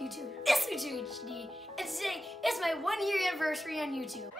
YouTube? It's Mr. HD, and today is my one year anniversary on YouTube.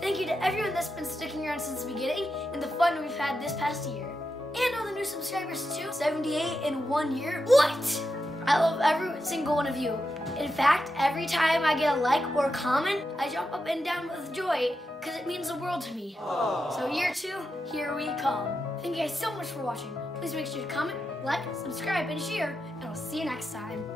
Thank you to everyone that's been sticking around since the beginning and the fun we've had this past year. And all the new subscribers too. 78 in one year. What? I love every single one of you. In fact, every time I get a like or comment, I jump up and down with joy because it means the world to me. Aww. So year two, here we come. Thank you guys so much for watching. Please make sure to comment, like, subscribe, and share, and I'll see you next time.